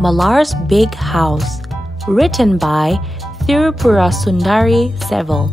Malar's Big House, written by Thirupura Sundari Seville.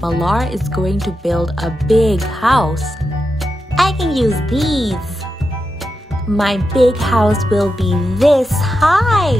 Malar is going to build a big house. I can use these. My big house will be this high,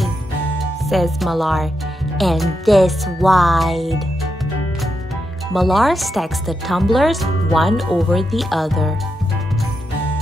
says Malar, and this wide. Malar stacks the tumblers one over the other.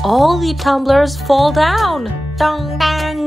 All the tumblers fall down. Dang,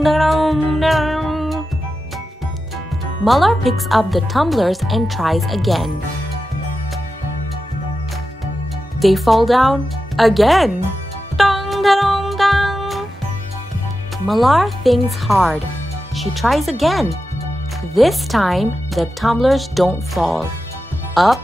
dong, dong. Malar picks up the tumblers and tries again. They fall down again. Malar thinks hard. She tries again. This time, the tumblers don't fall. Up,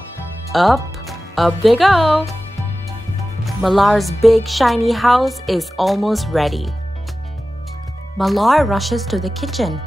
up, up they go. Malar's big shiny house is almost ready. Malar rushes to the kitchen.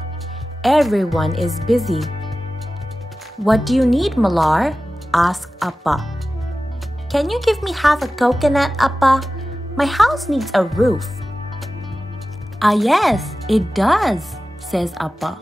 Everyone is busy. What do you need, Malar? asks Appa. Can you give me half a coconut, Appa? My house needs a roof. Ah, yes, it does, says Appa.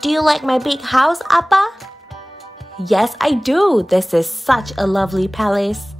Do you like my big house, Appa? Yes, I do. This is such a lovely palace.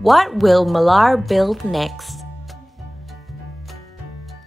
What will Malar build next?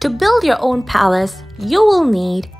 To build your own palace, you will need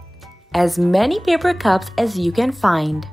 as many paper cups as you can find,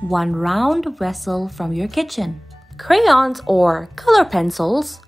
one round vessel from your kitchen, crayons or color pencils,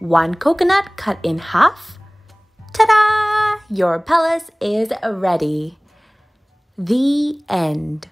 one coconut cut in half. Your palace is ready. The end.